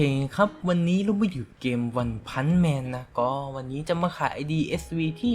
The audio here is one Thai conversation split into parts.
คครับ วันนี้เรามาอยู่เกมวันพันแมนนะ ก็วันนี้จะมาขาย ID SV ที่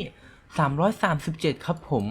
337 ครับผม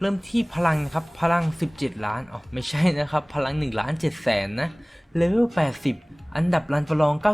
เริ่มที่พลังนะครับ พลัง 17 ล้านอ๋อไม่ใช่นะครับ พลัง 1 ล้าน7แสนนะเลเวล 80 อันดับรันประลอง 99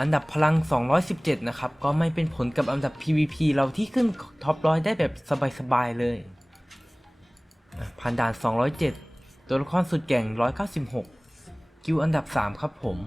อันดับพลัง 217 นะครับ ก็ไม่เป็นผลกับอันดับ PVP เราที่ขึ้นท็อปร้อยได้แบบสบายๆเลยผ่านด่าน 207 ตัวละครสุดแก่ง 196 กิวอันดับ 3 ครับผม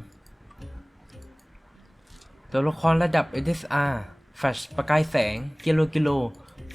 ตัวละครระดับ SSR แฟชประกายแสงเกโลกิโล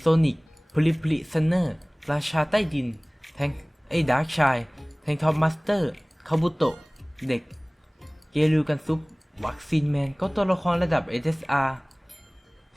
โซนิกพลิพลิซันเนอร์ ราชาใต้ดิน แทงไอ้ดาร์กชาย แทงทอปมาสเตอร์ คาบุโตะ เด็ก เกลิวกันซุป วัคซีนแมน ก็ตัวละครระดับ SSR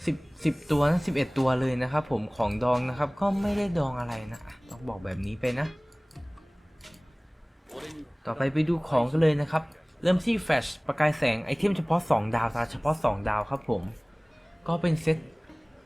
10 10 ตัวนะ11 ตัวเลยนะครับผมของดองนะครับ ก็ไม่ได้ดองอะไรนะ ต้องบอกแบบนี้ไปนะ ต่อไปไปดูของกันเลยนะครับ เริ่มที่แฟลชประกายแสงไอเทมเฉพาะ 2 ดาวตาเฉพาะ 2 ดาวครับผม ก็เป็นเซต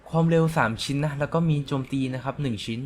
ความเร็ว 3 ชิ้นนะ แล้วก็มีโจมตีนะครับ 1 ชิ้น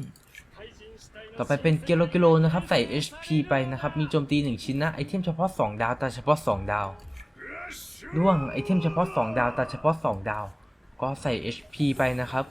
ต่อไปเป็นเกโลกิโลนะครับ ใส่ HP ไปนะครับ มีโจมตี 1 ชิ้นนะ ไอเทมเฉพาะ 2 ดาวตาเฉพาะ 2 ดาวด้วงไอเทมเฉพาะ 2 ดาวตาเฉพาะ 2 ดาว ก็ใส่ HP ไปนะครับ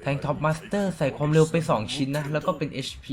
แทงท็อปมาสเตอร์ใส่ความเร็วไป 2 ชิ้นนะ แล้วก็เป็น HP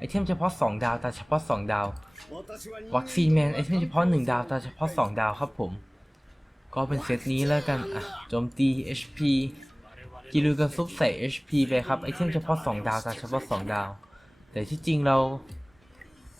ไอเทมเฉพาะ 2 ดาวตาเฉพาะ 2 ดาว วัคซีนแมนไอเทมเฉพาะ 1 ดาวตาเฉพาะ 2 ดาวครับผม ก็เป็นเซตนี้แล้วกัน อะโจมตี HP กิลูกันซุปใส่ HP ไปครับ ไอเทมเฉพาะ 2 ดาวตาเฉพาะ 2 ดาว แต่ที่จริงเรา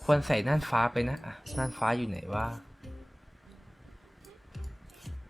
ควรใส่น่านฟ้าไปนะอะน่านฟ้าอยู่ไหนวะ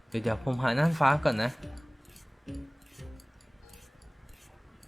เดี๋ยวเดี๋ยวผมหาน่านฟ้าก่อนนะ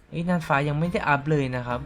ไอ้ยน่านฟ้ายังไม่ได้อัพเลยนะครับ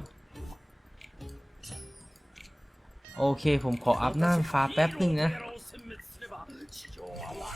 โอเคผมขออัพน่านฟ้าแป๊บหนึ่งนะ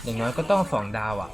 อย่างน้อยก็ต้องสองดาวอะ่ะ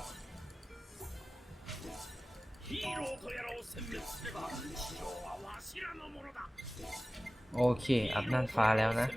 โอเค อัพน่านฟ้าแล้วนะ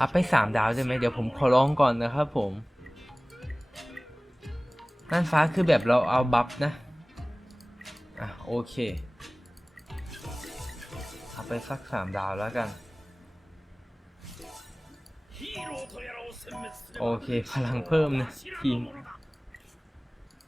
อัพไปสามดาวได้ไหมเดี๋ยวผมขอลองก่อนนะครับผมน่านฟ้าคือแบบเราเอาบัฟนะ อะ โอเค เอาไปสักสามดาวแล้วกัน โอเค พลังเพิ่มนะทีม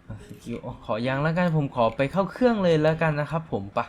อะสกิลอ๋อขอยังแล้วกันผมขอไปเข้าเครื่องเลยแล้วกันนะครับ ผมปะ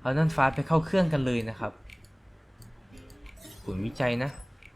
เอานั่นฟ้าไปเข้าเครื่องกันเลยนะครับผลวิจัยนะ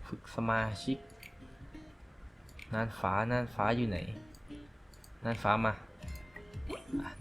ฝึกสมาชิกน่านฟ้าน่านฟ้าอยู่ไหนน่านฟ้ามา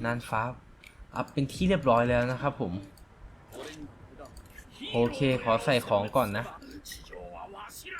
น่านฟ้าอัพเป็นที่เรียบร้อยแล้วนะครับผม โอเคขอใส่ของก่อนนะ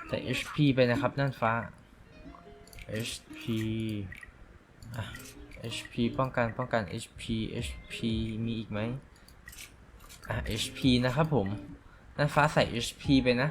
ใส่ HP ไปนะครับน่านฟ้า HP อะ HP ป้องกันป้องกัน HP HP มีอีกไหมอะ HP นะครับผมน่านฟ้าใส่ HP ไปนะ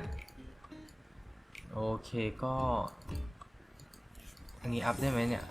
โอเคก็ อันนี้อัพได้ไหมเนี่ย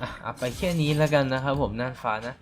อะอัพไปแค่นี้แล้วกันนะครับผมน่านฟ้านะ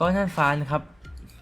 ก็น่านฟ้านะครับ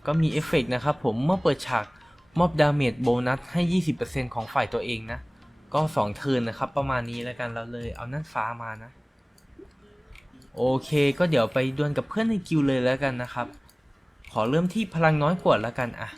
ก็มีเอฟเฟกต์นะครับผมเมื่อเปิดฉาก มอบดาเมจโบนัสให้ 20%ของฝ่ายตัวเองนะ ก็2เทิร์นนะครับ ประมาณนี้แล้วกันเราเลยเอานั่นฟ้ามานะ โอเค ก็เดี๋ยวไปดวลกับเพื่อนในกิวเลยแล้วกันนะครับ ขอเริ่มที่พลังน้อยกว่าแล้วกันอะ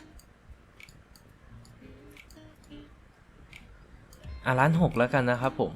อะล้านหกแล้วกันนะครับผม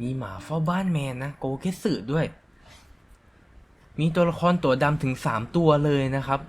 มีหมาเฝ้าบ้านแมนนะ โกเคสึด้วย มีตัวละครตัวดำถึง 3 ตัวเลยนะครับ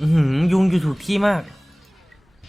อือหือยุงอยู่ถูกที่มาก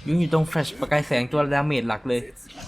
ยุงอยู่ตรงแฟลชประกายแสงตัวดาเมจหลักเลย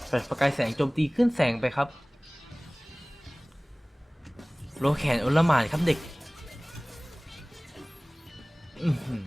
แฟลชประกายแสงโจมตีขึ้นแสงไปครับ โลแขนโอลมานครับเด็ก อือหือ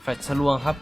แฟลชชลวงครับ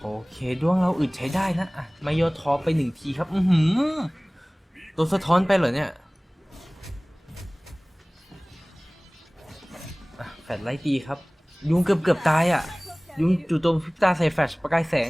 โอเคดวงเราอึดใช้ได้นะอะมาโยทอไปหนึ่งทีครับ อือหือตัวสะท้อนไปเหรอเนี่ย แฟลชไล่ตีครับ ยุงเกือบเกือบตายอะ ยุงจู่โจมพิบตาใส่แฟลชประกายแสง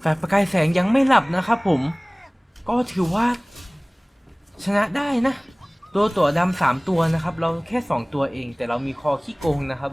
แฟลชประกายแสงยังไม่หลับนะครับผม ก็ถือว่า ชนะได้นะ ตัวตัวดำสามตัวนะครับ เราแค่สองตัวเอง แต่เรามีคอขี้โกงนะครับ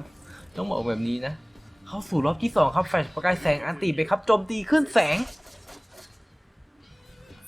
ต้องบอกแบบนี้นะ เข้าสู่รอบที่สองครับแฟลชประกายแสงอันตีไปครับโจมตีขึ้นแสง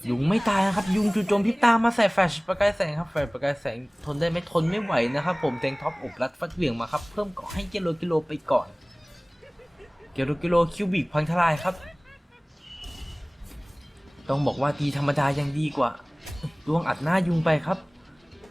ยุงไม่ตายนะครับ ยุงจู่โจมพิบตามาใส่แฟลชประกายแสงครับแฟลชประกายแสงทนได้ไหมทนไม่ไหวนะครับ ผมแทงท็อปอบรัดฟัดเหวี่ยงมาครับ เพิ่มเกาะให้เกโลกิโลไปก่อนเกโลกิโลคิวบิกพังทลายครับ ต้องบอกว่าตีธรรมดายังดีกว่าดวงอัดหน้ายุงไปครับ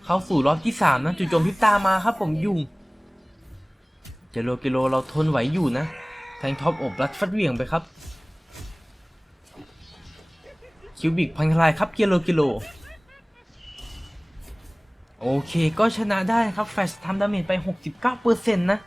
เข้าสู่รอบที่สามนะจู่โจมพิบตามาครับ ผมยุงเกโลกิโลเราทนไหวอยู่นะแทงท็อปอบรัดฟัดเหวี่ยงไปครับ คิวบิกพังทลายครับกิโลกิโล โอเคก็ชนะได้ครับแฟชทำดาเมจไป 69%นะ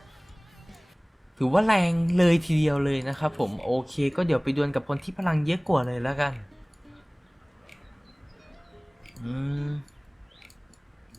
ถือว่าแรงเลยทีเดียวเลยนะครับผมโอเคก็เดี๋ยวไปดวลกับคนที่พลังเยอะกว่าเลยแล้วกันอืม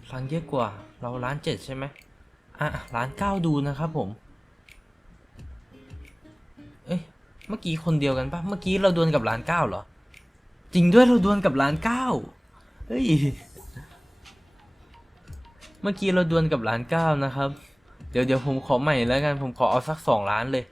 พลังเยอะกว่า เราล้านเจ็ดใช่ไหมอะล้านเก้าดูนะครับผมเอ้ยเมื่อกี้คนเดียวกันปะเมื่อกี้เราดวลกับล้านเก้าเหรอ จริงด้วยเราดวลกับล้านเก้าเฮ้ย เมื่อกี้เราดวลกับล้านเก้านะครับ เดี๋ยวเดี๋ยวผมขอใหม่แล้วกันผมขอเอาสักสองล้านเลย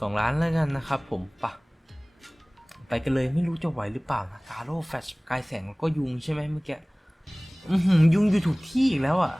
สองล้านแล้วกันนะครับ ผมปะไปกันเลยไม่รู้จะไหวหรือเปล่านะกาโร่แฟชกายแสงแล้วก็ยุงใช่ไหมเมื่อกี้ยุงอยู่ถูกที่อีกแล้วอะ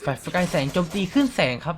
แฟชกายแสงโจมตีขึ้นแสงครับ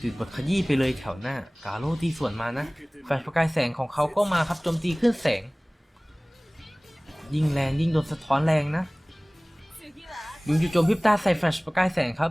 จุดบทขยี้ไปเลยแถวหน้า กาโร่ตีส่วนมานะ แฟลชประกายแสงของเขาก็มาครับโจมตีขึ้นแสง ยิ่งแรงยิ่งโดนสะท้อนแรงนะยุงจู่โจมพิบตาใส่แฟลชประกายแสงครับ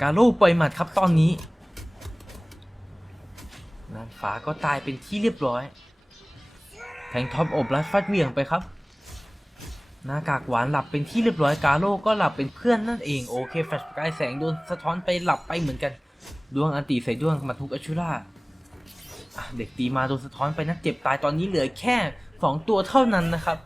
กาโร่ปล่อยหมัดครับตอนนี้นานฟ้าก็ตายเป็นที่เรียบร้อย แทงท็อปอบรัดฟัดเหวี่ยงไปครับ หน้ากากหวานหลับเป็นที่เรียบร้อยกาโร่ก็หลับเป็นเพื่อนนั่นเองโอเคแฟลชกายแสงโดนสะท้อนไปหลับไปเหมือนกันดวงอันติใส่ดวงมาทุกอชุราอะเด็กตีมาโดนสะท้อนไปนะเจ็บตายตอนนี้เหลือแค่สองตัวเท่านั้นนะครับ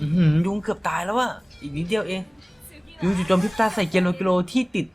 อยุงเกือบตายแล้วอะอีกนิดเดียวเองยุงจู่โจมพิบตาใส่เกโลกิโลที่ติด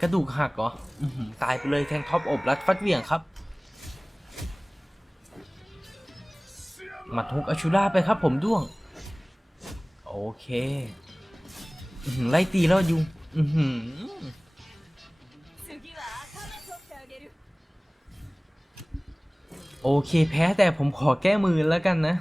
กระดูกหักเหรออตายไปเลยแทงท็อปอบรัดฟัดเหวี่ยงครับ มาทุกอชุราไปครับผมด้วง โอเคไล่ตีแล้วยุงโอเคแพ้แต่ผมขอแก้มือแล้วกันนะ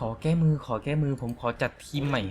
ขอแก้มือขอแก้มือ ผมขอจัดทีมใหม่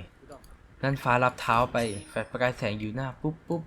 นั่นฟ้ารับเท้าไปแฟลชประกายแสงอยู่หน้าปุ๊บปุ๊บ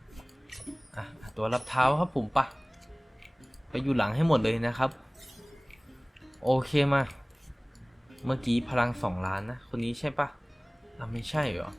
ตัวรับเท้าครับผมปะไปอยู่หลังให้หมดเลยนะครับ โอเคมา เมื่อกี้พลังสองล้านนะ คนนี้ใช่ปะอะไม่ใช่เหรอ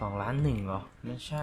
สองล้านหนึ่งเหรอ ไม่ใช่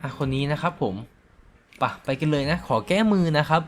อะ คนนี้นะครับผมปะไปกันเลยนะ ขอแก้มือนะครับ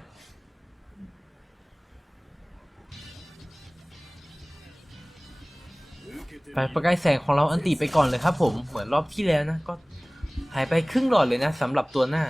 ไปประกายแสงของเราอันติไปก่อนเลยครับผม เหมือนรอบที่แล้วนะ ก็หายไปครึ่งหลอดเลยนะสำหรับตัวหน้า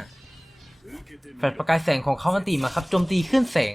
แฟลชประกายแสงของเขาอันติมาครับโจมตีขึ้นแสง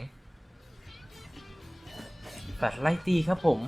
แฟลชไล่ตีครับผม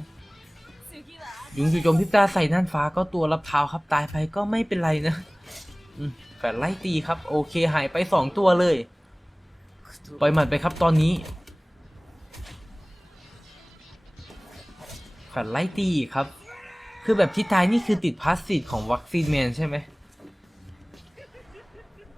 ยุงจู่โจมพิบตาใส่น่านฟ้าก็ตัวรับเท้าครับตายไปก็ไม่เป็นไรนะแฟลชไล่ตีครับ โอเคหายไปสองตัวเลยปล่อยหมัดไปครับตอนนี้แฟลชไล่ตีครับ คือแบบที่ตายนี่คือติดพาสซีฟของวัคซีนแมนใช่ไหม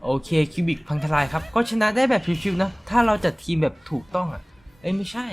โอเคคิวบิกพังทลายครับ ก็ชนะได้แบบชิวๆนะ ถ้าเราจัดทีมแบบถูกต้องอะ เอ้ยไม่ใช่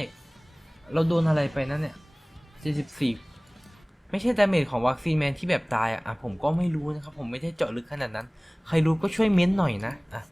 เราโดนอะไรไปนั่นเนี่ย74 ไม่ใช่ดาเมจของวัคซีนแมนที่แบบตายอะอะผมก็ไม่รู้นะครับ ผมไม่ได้เจาะลึกขนาดนั้น ใครรู้ก็ช่วยเม้นหน่อยนะอะ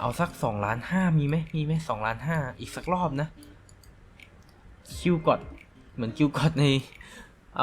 เอาสักสองล้านห้ามีไหมมีไหมสองล้านห้าอีกสักรอบนะ คิวกดเหมือนคิวกดใน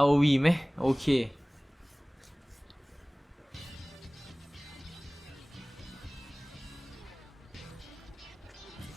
ROV ไหมโอเค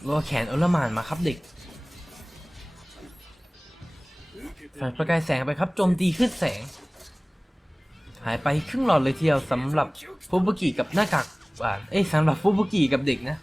รอแขนอลมานมาครับเด็กแสงประกายแสงไปครับโจมตีขึ้นแสง หายไปครึ่งหลอดเลยทีเดียวสำหรับฟูบุกิกับหน้ากากหวานเอ้ยสำหรับฟูบุกิกับเด็กนะ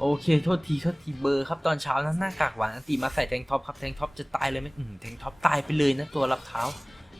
โอเคโทษทีโทษทีเบอร์ครับตอนเช้านะหน้ากากหวานอันตีมาใส่แทงท็อปครับแทงท็อปจะตายเลยไหมอืมแทงท็อปตายไปเลยนะตัวรับเท้า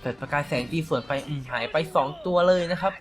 แต่ประกายแสงตีส่วนไปอืมหายไปสองตัวเลยนะครับ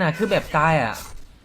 น่ะคือแบบตายอะ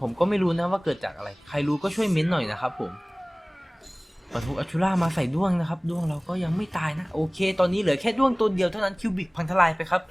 ผมก็ไม่รู้นะว่าเกิดจากอะไร ใครรู้ก็ช่วยเม้นหน่อยนะครับผม บรรทุอัชชูล่ามาใส่ด้วงนะครับ ด้วงเราก็ยังไม่ตายนะ โอเค ตอนนี้เหลือแค่ด้วงตัวเดียวเท่านั้นคิวบิกพังทลายไปครับ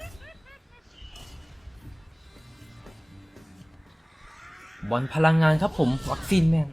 บอลพลังงานครับผม วัคซีนแม่ง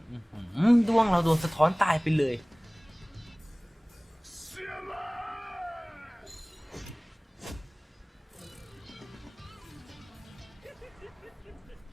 ด้วงเราโดนสะท้อนตายไปเลย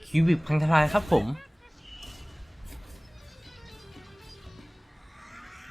คิวบิกพังทลายครับผม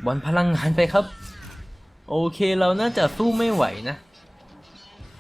บอลพลังงานไปครับ โอเคเราน่าจะสู้ไม่ไหวนะ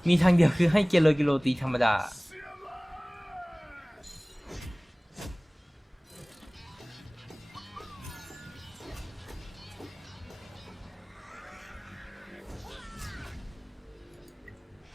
มีทางเดียวคือให้เกโลกิโลตีธรรมดา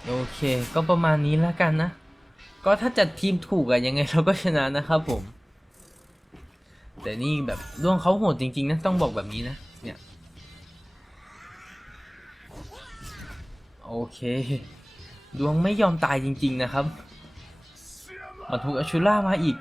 โอเคก็ประมาณนี้แล้วกันนะ ก็ถ้าจัดทีมถูกอะยังไงเราก็ชนะนะครับผมแต่นี่แบบดวงเขาโหดจริงๆนะ ต้องบอกแบบนี้นะ เนี่ย โอเค ดวงไม่ยอมตายจริง ๆ นะครับมาถูกอาชูล่ามาอีก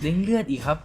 เล้งเลือดอีกครับ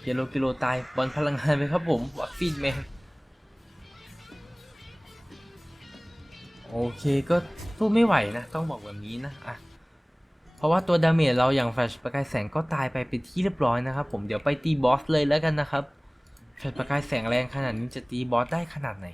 เยโลกิโลตายบอลพลังงานไปครับผมวัคซีนแมนโอเคก็สู้ไม่ไหวนะ ต้องบอกแบบนี้นะอะเพราะว่าตัวดาเมจเราอย่างแฟลชประกายแสงก็ตายไปเป็นที่เรียบร้อยนะครับผมเดี๋ยวไปตีบอสเลยแล้วกันนะครับ แฟลชประกายแสงแรงขนาดนี้จะตีบอสได้ขนาดไหน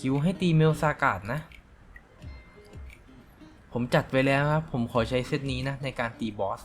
คิวให้ตีเมลซากาดนะ ผมจัดไว้แล้วครับ ผมขอใช้เซตนี้นะ ในการตีบอส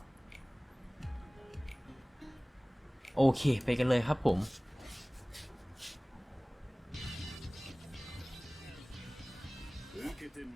โอเค ไปกันเลยครับผม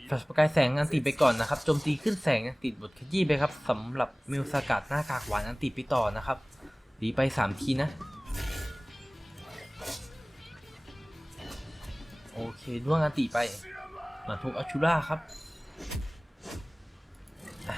แฟลชประกายแสงอันติไปก่อนนะครับโจมตีขึ้นแสงติดบทขยี้ไปครับสำหรับมิวสกัดหน้ากากหวานอันติไปต่อนะครับ ดีไป3ทีนะ โอเคด้วงอันติไป มาทุกอาชูล่าครับ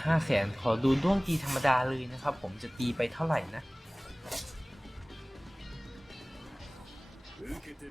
ห้าแสนขอดูด้วงตีธรรมดาเลยนะครับ ผมจะตีไปเท่าไหร่นะ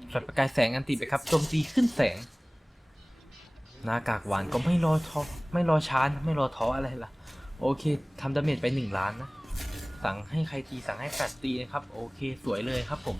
แฟลชประกายแสงอันติไปครับโจมตีขึ้นแสง หน้ากากหวานก็ไม่รอท้อไม่รอช้านไม่รอท้ออะไรล่ะ โอเคทำดาเมจไปหนึ่งล้านนะ สั่งให้ใครตีสั่งให้แฟดตีนะครับ โอเคสวยเลยครับผม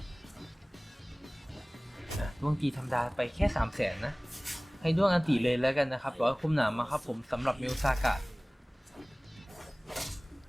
อะดวงตีธรรมดาไปแค่สามแสนนะ ให้ดวงอันติเลยแล้วกันนะครับร้อยคุ้มหนามมาครับผมสำหรับมิวซากะ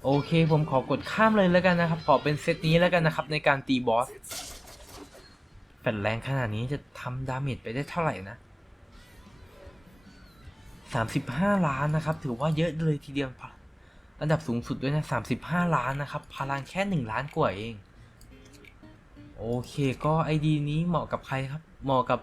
โอเคผมขอกดข้ามเลยแล้วกันนะครับ ขอเป็นเซตนี้แล้วกันนะครับในการตีบอสแฟดแรงขนาดนี้จะทำดาเมจไปได้เท่าไหร่นะสามสิบห้าล้านนะครับ ถือว่าเยอะเลยทีเดียว อันดับสูงสุดด้วยนะสามสิบห้าล้านนะครับ พลังแค่หนึ่งล้านกว่าเอง โอเค ก็ไอดีนี้เหมาะกับใครครับ เหมาะกับ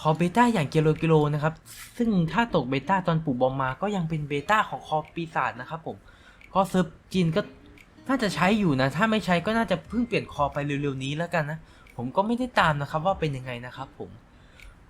คอเบต้าอย่างเกโลกิโลนะครับ ซึ่งถ้าตกเบต้าตอนปู่บอมมาก็ยังเป็นเบต้าของคอปีศาจนะครับผมก็เซิร์ฟจีนก็น่าจะใช้อยู่นะ ถ้าไม่ใช้ก็น่าจะเพิ่งเปลี่ยนคอไปเร็วๆนี้แล้วกันนะ ผมก็ไม่ได้ตามนะครับว่าเป็นยังไงนะครับผม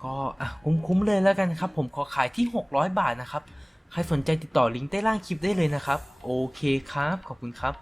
ก็อะคุ้มๆเลยแล้วกันครับ ผมขอขายที่ 600 บาทนะครับ ใครสนใจติดต่อลิงก์ใต้ล่างคลิปได้เลยนะครับ โอเคครับ ขอบคุณครับ